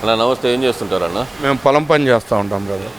అన్న నమస్తే ఏం చేస్తుంటారన్న మేము పొలం పని చేస్తూ ఉంటాం బ్రదర్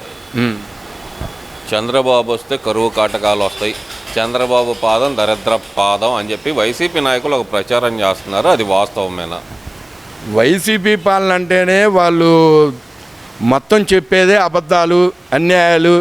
చంద్రబాబు వస్తే కరువు కాటకాలు వస్తాయి. చంద్రబాబు పాదం దరిద్ర పాదం అని చెప్పి వైసీపీ నాయకులు ఒక ప్రచారం చేస్తున్నారు. అది వాస్తవమేనా? వైసీపీ పాలన అంటేనే వాళ్ళు మొత్తం చెప్పేదే అబద్ధాలు అన్యాయాలు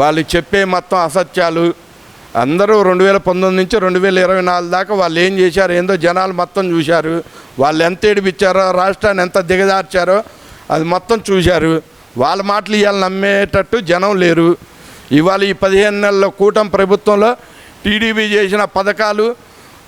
వాళ్ళు చెప్పే మొత్తం అసత్యాలు అందరూ రెండు వేల పంతొమ్మిది నుంచి రెండు వేల ఇరవై నాలుగు దాకా వాళ్ళు ఏం చేశారు? ఏందో జనాలు మొత్తం చూశారు. వాళ్ళు ఎంత ఏడిపించారో రాష్ట్రాన్ని ఎంత దిగజార్చారో అది మొత్తం చూశారు. వాళ్ళ మాటలు ఇవాళ నమ్మేటట్టు జనం లేరు. ఇవాళ ఈ పదిహేను నెలల కూటమి ప్రభుత్వంలో టీడీపీ చేసిన పథకాలు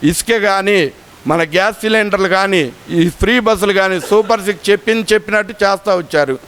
ఇసుక కానీ మన గ్యాస్ సిలిండర్లు కానీ ఈ ఫ్రీ బస్సులు కానీ సూపర్ సిక్స్ చెప్పింది చెప్పినట్టు చేస్తూ వచ్చారు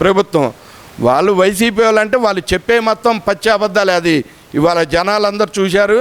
ప్రభుత్వం. వాళ్ళు వైసీపీ వాళ్ళు అంటే వాళ్ళు చెప్పే మొత్తం పచ్చి అబద్ధాలే అది. ఇవాళ జనాలందరూ చూశారు.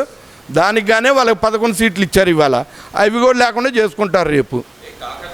దానికి గానే వాళ్ళకి పదకొండు సీట్లు ఇచ్చారు ఇవాళ. అవి కూడా లేకుండా చేసుకుంటారు రేపు.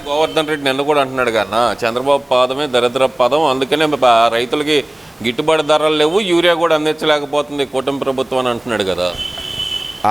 గోవర్ధన్ రెడ్డి నిన్న కూడా అంటున్నాడు కన్నా చంద్రబాబు పాదమే దరిద్ర పాదం అందుకనే రైతులకి గిట్టుబాటు ధరలు లేవు యూరియా కూడా అందించలేకపోతుంది కూటమి ప్రభుత్వం అని అంటున్నాడు కదా.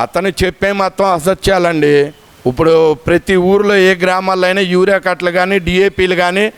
అతను చెప్పే మొత్తం అసత్యాలండి. ఇప్పుడు ప్రతి ఊర్లో ఏ గ్రామాల్లో అయినా యూరియా కట్టలు కానీ డిఏపీలు కానీ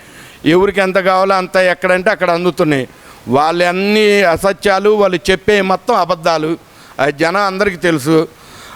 ఎవరికి ఎంత కావాలో అంత ఎక్కడంటే అక్కడ అందుతున్నాయి. వాళ్ళన్నీ అసత్యాలు వాళ్ళు చెప్పే మొత్తం అబద్ధాలు. అది జనం అందరికీ తెలుసు.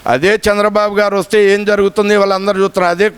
అదే చంద్రబాబు గారు వస్తే ఏం జరుగుతుంది వాళ్ళందరూ చూస్తున్నారు అదే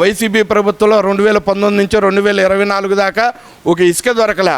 వైసీపీ ప్రభుత్వంలో రెండు వేల పంతొమ్మిది నుంచి రెండు వేల ఇరవై నాలుగు దాకా ఒక ఇసుక దొరకలే.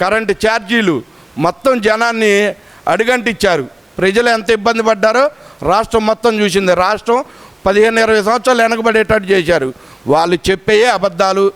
కరెంటు ఛార్జీలు మొత్తం జనాన్ని అడుగంటిచ్చారు. ప్రజలు ఎంత ఇబ్బంది పడ్డారో రాష్ట్రం మొత్తం చూసింది. రాష్ట్రం పదిహేను ఇరవై సంవత్సరాలు వెనకబడేటట్టు చేశారు. వాళ్ళు చెప్పేయే అబద్ధాలు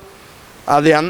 అది అన్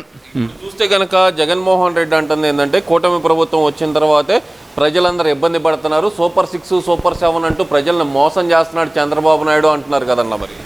చూస్తే కనుక జగన్మోహన్ రెడ్డి అంటుంది ఏంటంటే కూటమి ప్రభుత్వం వచ్చిన తర్వాతే ప్రజలందరూ ఇబ్బంది పడుతున్నారు. సూపర్ సిక్స్ సూపర్ సెవెన్ అంటూ ప్రజల్ని మోసం చేస్తున్నాడు చంద్రబాబు నాయుడు అంటున్నారు కదన్న మరి.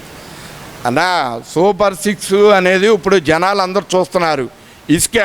అన్నా సూపర్ సిక్స్ అనేది ఇప్పుడు జనాలు అందరూ చూస్తున్నారు. ఇసుక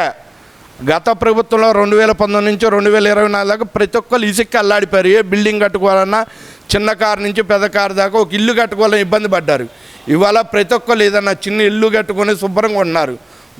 గత ప్రభుత్వంలో రెండు వేల పంతొమ్మిది నుంచి రెండు వేల ఇరవై నాలుగు దాకా ప్రతి ఒక్కరు ఇసుక అల్లాడిపోయారు. ఏ బిల్డింగ్ కట్టుకోవాలన్నా చిన్న కారు నుంచి పెద్ద కారు దాకా ఒక ఇల్లు కట్టుకోవాలని ఇబ్బంది పడ్డారు. ఇవాళ ప్రతి ఒక్కరు ఏదన్నా చిన్న ఇల్లు కట్టుకొని శుభ్రంగా ఉన్నారు.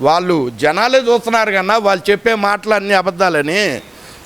వాళ్ళు జనాలే చూస్తున్నారు కన్నా వాళ్ళు చెప్పే మాటలు అన్ని అబద్ధాలని.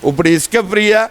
ఇప్పుడు ఇసుక ఫ్రీయా?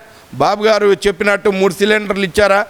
బాబు గారు చెప్పినట్టు మూడు సిలిండర్లు ఇచ్చారా?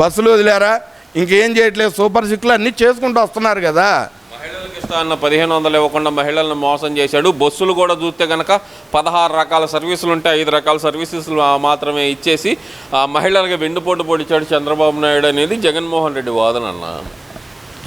బస్సులు వదిలారా? ఇంకేం చేయట్లేదు? సూపర్ సిక్లు అన్నీ చేసుకుంటూ వస్తున్నారు కదా. మహిళలకు ఇస్తా అన్న పదిహేను వందలు ఇవ్వకుండా మహిళలను మోసం చేశాడు. బస్సులు కూడా చూస్తే కనుక పదహారు రకాల సర్వీసులు ఉంటాయి. ఐదు రకాల సర్వీసెస్ మాత్రమే ఇచ్చేసి ఆ మహిళలకు వెండిపోటు పొడిచాడు చంద్రబాబు నాయుడు అనేది జగన్మోహన్ రెడ్డి వాదన అన్న.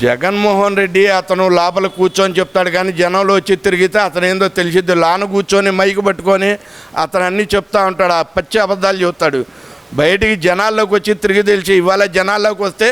జగన్మోహన్ రెడ్డి అతను లోపల కూర్చొని చెప్తాడు కానీ జనంలో వచ్చి తిరిగితే అతను ఏందో తెలిసిద్ది. లాను కూర్చొని మైకు పట్టుకొని అతను అన్నీ చెప్తా ఉంటాడు ఆ పచ్చి అబద్ధాలు చెప్తాడు. బయటికి జనాల్లోకి వచ్చి తిరిగి తెలిసి ఇవాళ జనాల్లోకి వస్తే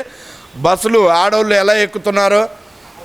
బస్సులు ఆడవాళ్ళు ఎలా ఎక్కుతున్నారో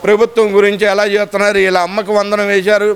ప్రభుత్వం గురించి ఎలా చేస్తున్నారు ఇలా అమ్మకు వందనం వేశారు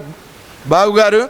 బాబు గారు.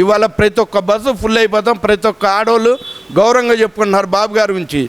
ఇవాళ ప్రతి ఒక్క బస్సు ఫుల్ అయిపోతాం ప్రతి ఒక్క ఆడవాళ్ళు గౌరవంగా చెప్పుకుంటున్నారు బాబు గారి గురించి.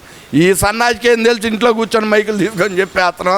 ఈ సన్నాజికి ఏం తెలిసి ఇంట్లో కూర్చొని మైకులు తీసుకొని చెప్పి అతను.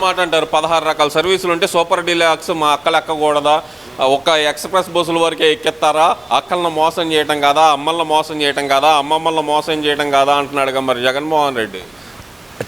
మాట అంటారు. పదహారు రకాల సర్వీసులు ఉంటే సూపర్ డీలాక్స్ మా అక్కలు ఎక్కకూడదా ఒక ఎక్స్ప్రెస్ బస్సుల వరకే ఎక్కెత్తారా అక్కలను మోసం చేయటం కాదా? అమ్మల్ని మోసం చేయటం కాదా? అమ్మమ్మల్ని మోసం చేయటం కాదా? అంటున్నాడు కదా మరి జగన్మోహన్ రెడ్డి.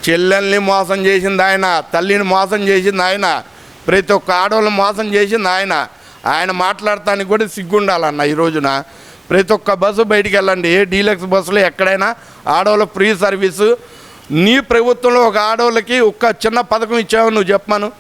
చెల్లెల్ని మోసం చేసింది ఆయన తల్లిని మోసం చేసింది ఆయన ప్రతి ఒక్క ఆడవాళ్ళని మోసం చేసింది ఆయన. ఆయన మాట్లాడటానికి కూడా సిగ్గుండాలన్న ఈ రోజున. ప్రతి ఒక్క బస్సు బయటికి వెళ్ళండి. ఏ డీలక్స్ బస్సులో ఎక్కడైనా ఆడవాళ్ళ ఫ్రీ సర్వీసు నీ ప్రభుత్వంలో ఒక ఆడవాళ్ళకి ఒక్క చిన్న పథకం ఇచ్చావు నువ్వు చెప్పమను.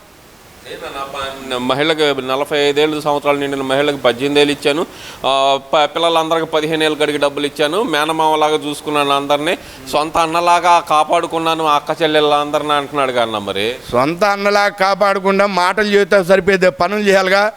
ప- మహిళకి నలభై ఐదేళ్ళు సంవత్సరాలు నిండిన మహిళకి పద్దెనిమిది ఏళ్ళు ఇచ్చాను. పిల్లలందరికీ పదిహేను ఏళ్ళ గడికి డబ్బులు ఇచ్చాను. మేనమామలాగా చూసుకున్నాను అందరినీ సొంత అన్నలాగా కాపాడుకున్నాను అక్క చెల్లెళ్ళందరినీ అంటున్నాడు కన్నా మరి. సొంత అన్నలా కాపాడకుండా మాటలు చెబితే సరిపోయేది పనులు చేయాలిగా.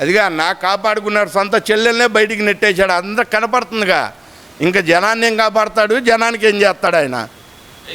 అదిగా నా కాపాడుకున్నాడు సొంత చెల్లెల్నే బయటికి నెట్టేశాడు. అందరూ కనపడుతుందిగా. ఇంకా జనాన్ని ఏం కాపాడతాడు? జనానికి ఏం చేస్తాడు ఆయన?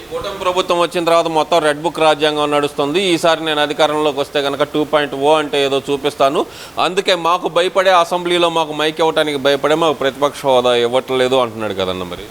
కూటమి ప్రభుత్వం వచ్చిన తర్వాత మొత్తం రెడ్ బుక్ రాజ్యాంగం నడుస్తుంది. ఈసారి నేను అధికారంలోకి వస్తే కనుక టూ పాయింట్ ఓ అంటే ఏదో చూపిస్తాను. అందుకే మాకు భయపడే అసెంబ్లీలో మాకు మైక్ ఇవ్వడానికి భయపడే మాకు ప్రతిపక్ష హోదా ఇవ్వట్లేదు అంటున్నాడు కదన్న మరి.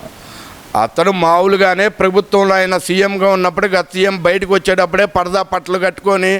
అతను మామూలుగానే ప్రభుత్వంలో ఆయన సీఎంగా ఉన్నప్పుడు గత సీఎం బయటకు వచ్చేటప్పుడే పరదా పట్టలు కట్టుకొని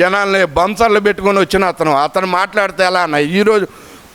జనాల్ని బంసర్లు పెట్టుకొని వచ్చిన అతను. అతను మాట్లాడితే ఎలా అన్న ఈరోజు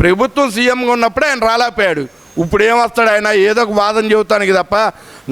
ప్రభుత్వం సీఎంగా ఉన్నప్పుడే ఆయన రాలేకపోయాడు. ఇప్పుడు ఏమొస్తాడు ఆయన? ఏదో ఒక వాదన చెబుతానికి తప్ప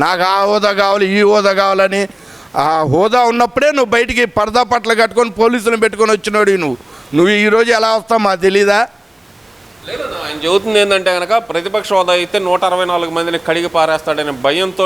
నాకు ఆ హోదా కావాలి ఈ హోదా కావాలని ఆ హోదా ఉన్నప్పుడే నువ్వు బయటికి పరదా పట్ల కట్టుకొని పోలీసులను పెట్టుకొని వచ్చినాడు నువ్వు. నువ్వు ఈరోజు ఎలా వస్తావు మాకు తెలీదా? ఆయన చెబుతుంది ఏంటంటే కనుక ప్రతిపక్ష హోదా అయితే నూట అరవై నాలుగు మందిని కడిగి పారేస్తాడనే భయంతో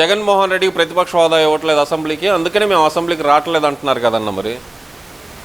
జగన్మోహన్ రెడ్డికి ప్రతిపక్ష హోదా ఇవ్వట్లేదు అసెంబ్లీకి. అందుకనే మేము అసెంబ్లీకి రావట్లేదు అంటున్నారు కదన్న మరి.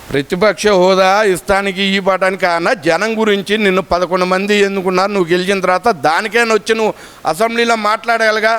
ప్రతిపక్ష హోదా ఇస్తానికి ఈ పాఠానికి అన్న జనం గురించి నిన్ను పదకొండు మంది ఎన్నుకున్నారు నువ్వు గెలిచిన తర్వాత దానికైనా వచ్చి నువ్వు అసెంబ్లీలో మాట్లాడగలగా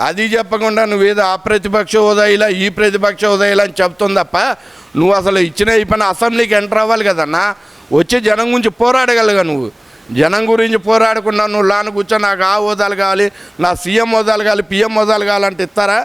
అది చెప్పకుండా నువ్వేదో ఆ ప్రతిపక్ష హోదా ఇలా ఈ ప్రతిపక్ష హోదా ఇలా అని చెప్తుంది తప్ప నువ్వు అసలు ఇచ్చిన ఈ పని అసెంబ్లీకి ఎంటర్ అవ్వాలి కదన్నా? వచ్చి జనం గురించి పోరాడగలగా నువ్వు. జనం గురించి పోరాడకుండా నువ్వు లాను కూర్చో నాకు ఆ హోదాలు కావాలి నా సీఎం హోదాలు కావాలి పిఎం హోదాలు కావాలంటే ఇస్తారా?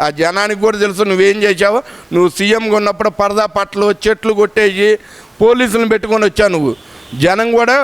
ఆ జనానికి కూడా తెలుసు నువ్వేం చేసావో నువ్వు సీఎంగా ఉన్నప్పుడు పరదా పట్లు చెట్లు కొట్టేసి పోలీసులను పెట్టుకొని వచ్చావు నువ్వు. జనం కూడా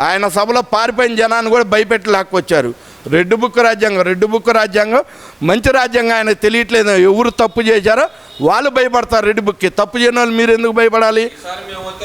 ఆయన సభలో పారిపోయిన జనాన్ని కూడా భయపెట్టి లాక్కొచ్చారు రెడ్ బుక్ రాజ్యాంగం రెడ్ బుక్ రాజ్యాంగం. మంచి రాజ్యాంగం ఆయన తెలియట్లేదు. ఎవరు తప్పు చేశారో వాళ్ళు భయపడతారు రెడ్ బుక్కి తప్పు చేయని వాళ్ళు మీరు ఎందుకు భయపడాలి?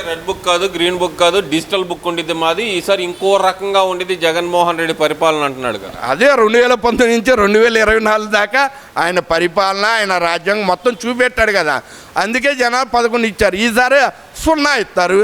రెడ్ బుక్ కాదు గ్రీన్ బుక్ కాదు డిజిటల్ బుక్ ఉండిద్ది మాది. ఈసారి ఇంకో రకంగా ఉండిద్ది జగన్మోహన్ రెడ్డి పరిపాలన అంటున్నాడు కదా. అదే రెండు వేల పంతొమ్మిది నుంచి రెండు వేల ఇరవై నాలుగు దాకా ఆయన పరిపాలన ఆయన రాజ్యాంగం మొత్తం చూపెట్టాడు కదా. అందుకే జనాలు పదకొండు ఇచ్చారు. ఈసారి సున్నా ఇస్తారు.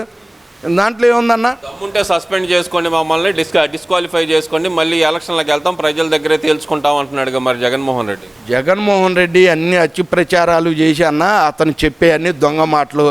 దాంట్లో ఏముందన్న? దమ్ముంటే సస్పెండ్ చేసుకోండి మమ్మల్ని డిస్కా డిస్క్వాలిఫై చేసుకోండి మళ్ళీ ఎలక్షన్లకు వెళ్తాం ప్రజల దగ్గరే తేల్చుకుంటాం అంటున్నాడు మరి జగన్మోహన్ రెడ్డి. జగన్మోహన్ రెడ్డి అన్ని అచ్చి ప్రచారాలు చేసి అన్న అతను చెప్పే అన్ని దొంగ మాటలు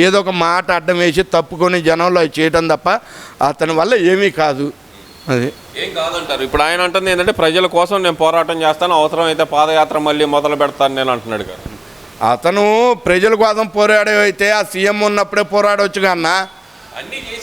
ఏదో ఒక మాట అడ్డం వేసి తప్పుకొని జనంలో చేయడం తప్ప అతని వల్ల ఏమీ కాదు. అది. ఏం కాదంటారు? ఇప్పుడు ఆయన అంటుంది ఏంటంటే ప్రజల కోసం నేను పోరాటం చేస్తాను అవసరమైతే పాదయాత్ర మళ్ళీ మొదలు పెడతాను నేను అంటున్నాడు అతను ప్రజల కోసం పోరాడే అయితే ఆ సీఎం ఉన్నప్పుడే పోరాడవచ్చు కన్నా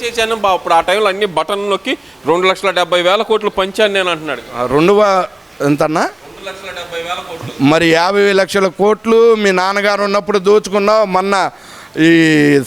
చేసేసాను బా- అప్పుడు ఆ టైంలో అన్ని బటన్ నొక్కి రెండు లక్షల డెబ్బై వేల కోట్లు పంచాను నేను అంటున్నాడు. రెండు వా- ఎంతన్నా? రెండు లక్షల డెబ్బై వేల కోట్లు. మరి యాభై లక్షల కోట్లు మీ నాన్నగారు ఉన్నప్పుడు దోచుకున్నావు మొన్న ఈ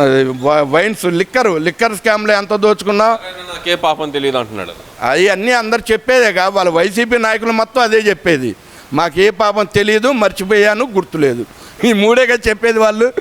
ఆ, వై- వైన్స్ లిక్కర్ లిక్కర్ స్కామ్లో ఎంత దోచుకున్నావు? ఆయన నాకే పాపం తెలియదు అంటున్నాడు. అవి అన్నీ అందరు చెప్పేదేగా వాళ్ళ వైసీపీ నాయకులు మొత్తం అదే చెప్పేది. మాకే పాపం తెలియదు మర్చిపోయాను గుర్తులేదు. ఈ మూడేగా చెప్పేది వాళ్ళు.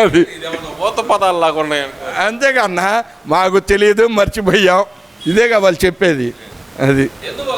అది ఇదేమన్నా పదాలు లాగా ఉన్నాయి అంతేకన్నా మాకు తెలియదు మర్చిపోయాం. ఇదేగా వాళ్ళు చెప్పేది. అది.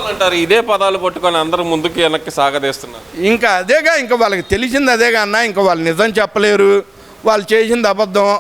అంటారు ఇదే పదాలు పట్టుకొని అందరూ ముందుకు వెనక్కి సాగదీస్తున్నారు. ఇంకా అదేగా ఇంకా వాళ్ళకి తెలిసింది అదేగా అన్న ఇంకా వాళ్ళు నిజం చెప్పలేరు. వాళ్ళు చేసింది అబద్ధం.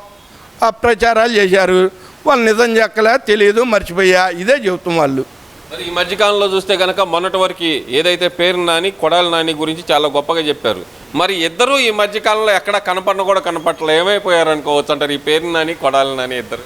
అప్రచారాలు చేశారు. వాళ్ళు నిజం చెప్పలే తెలియదు మర్చిపోయా. ఇదే చెబుతాం వాళ్ళు. మరి ఈ మధ్యకాలంలో చూస్తే కనుక మొన్నటి వరకు ఏదైతే పేరు నాని కొడాల నాని గురించి చాలా గొప్పగా చెప్పారు. మరి ఇద్దరు ఈ మధ్యకాలంలో ఎక్కడ కనపడిన కూడా కనపడలే ఏమైపోయారు అనుకోవచ్చు అంటారు ఈ పేరు నాని కొడాలి నాని ఇద్దరు?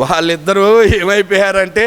వాళ్ళిద్దరూ ఏమైపోయారంటే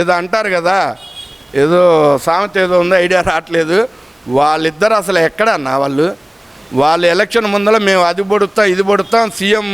ఏదో అంటారు కదా ఏదో సామెత ఏదో ఉందో ఐడియా రావట్లేదు. వాళ్ళిద్దరు అసలు ఎక్కడ నా వాళ్ళు? వాళ్ళు ఎలక్షన్ ముందర మేము అది పొడుతాం ఇది పొడుతాం సీఎం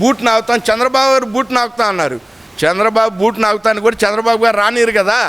బూట్ నాగుతాం చంద్రబాబు గారు బూట్ నాకుతాం అన్నారు. చంద్రబాబు బూట్ నాగుతానికి కూడా చంద్రబాబు గారు రానిరు కదా.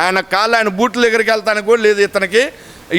ఆయన కాళ్ళు ఆయన బూట్ల దగ్గరికి వెళ్తానికి కూడా లేదు ఇతనికి.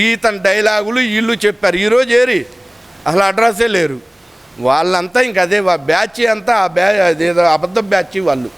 ఇతని డైలాగులు వీళ్ళు చెప్పారు. ఈరోజు ఏరి అసలు అడ్రస్సే లేరు. వాళ్ళంతా ఇంక అదే బ్యాచ్ అంతా ఆ బ్యా అదేదో అబద్ధ బ్యాచ్ వాళ్ళు.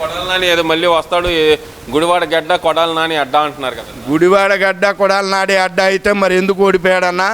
కొడాలి నాని ఏదో మళ్ళీ వస్తాడు గుడివాడ గడ్డ కొడాలి నాని అడ్డా అంటున్నారు కదా. గుడివాడ గడ్డ కొడాలి నాడే అడ్డ అయితే మరి ఎందుకు ఓడిపోయాడన్నా?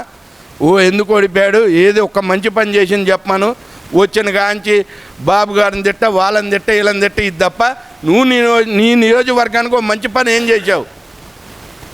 ఓ ఎందుకు ఓడిపోయాడు? ఏది ఒక్క మంచి పని చేసింది చెప్పమాను. వచ్చిన కాంచి బాబు గారిని తిట్ట వాళ్ళని తిట్ట వీళ్ళని తిట్ట ఇది తప్ప నువ్వు నీ నీ నియోజకవర్గానికి ఒక మంచి పని ఏం చేసావు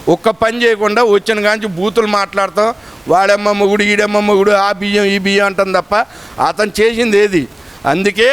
ఒక్క పని చేయకుండా వచ్చిన కాంచి బూతులు మాట్లాడతాం వాడమ్మ మొగుడు ఈడమ్మ మొగుడు ఆ బియ్యం ఈ బియ్యం అంటాం తప్ప అతను చేసింది ఏది? అందుకే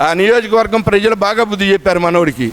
ఆ నియోజకవర్గం ప్రజలు బాగా బుద్ధి చెప్పారు మనోడికి.